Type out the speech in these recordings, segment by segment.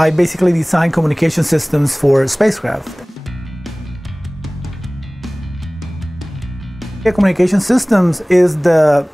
I basically design communication systems for spacecraft. Communication systems is the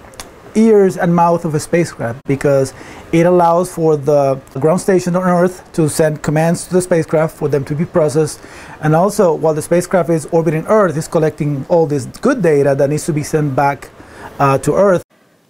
ears and mouth of a spacecraft because it allows for the ground station on Earth to send commands to the spacecraft for them to be processed. And also, while the spacecraft is orbiting Earth, it's collecting all this good data that needs to be sent back uh, to Earth.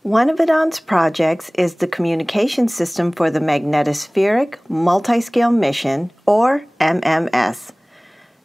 One of Adan's projects is the communication system for the Magnetospheric Multiscale Mission, or MMS.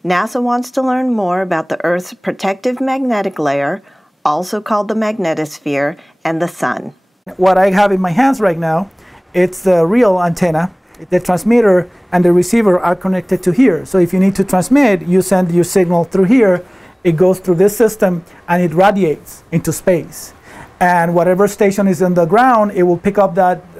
NASA wants to learn more about the Earth's protective magnetic layer, also called the magnetosphere, and the Sun. What I have in my hands right now, it's the real antenna. The transmitter and the receiver are connected to here. So if you need to transmit, you send your signal through here, it goes through this system, and it radiates into space and whatever station is in the ground, it will pick up that,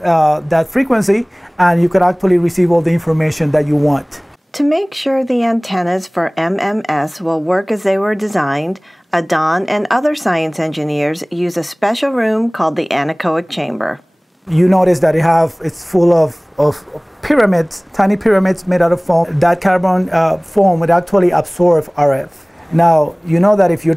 uh, that frequency and you could actually receive all the information that you want. To make sure the antennas for MMS will work as they were designed, Adan and other science engineers use a special room called the anechoic chamber. You notice that it have, it's full of, of pyramids, tiny pyramids made out of foam. That carbon uh, foam would actually absorb RF. Now, you know that if you're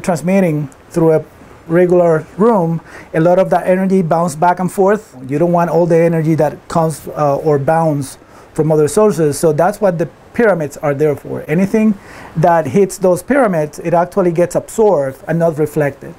transmitting through a regular room, a lot of that energy bounce back and forth. You don't want all the energy that comes uh, or bounce from other sources. So that's what the pyramids are there for. Anything that hits those pyramids, it actually gets absorbed and not reflected.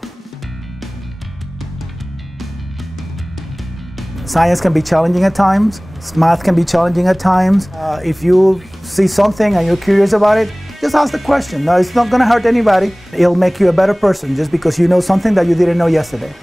Science can be challenging at times. Math can be challenging at times. Uh, if you see something and you're curious about it, just ask the question. No, it's not going to hurt anybody. It'll make you a better person just because you know something that you didn't know yesterday.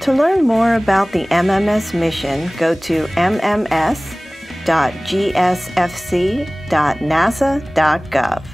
To learn more about the MMS mission, go to mms.gsfc.nasa.gov.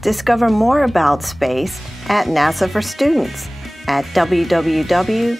Discover more about space at NASA for Students at www.nasa.gov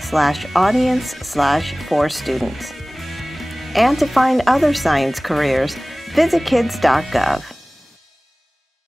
slash audience slash for students. And to find other science careers, visit kids.gov.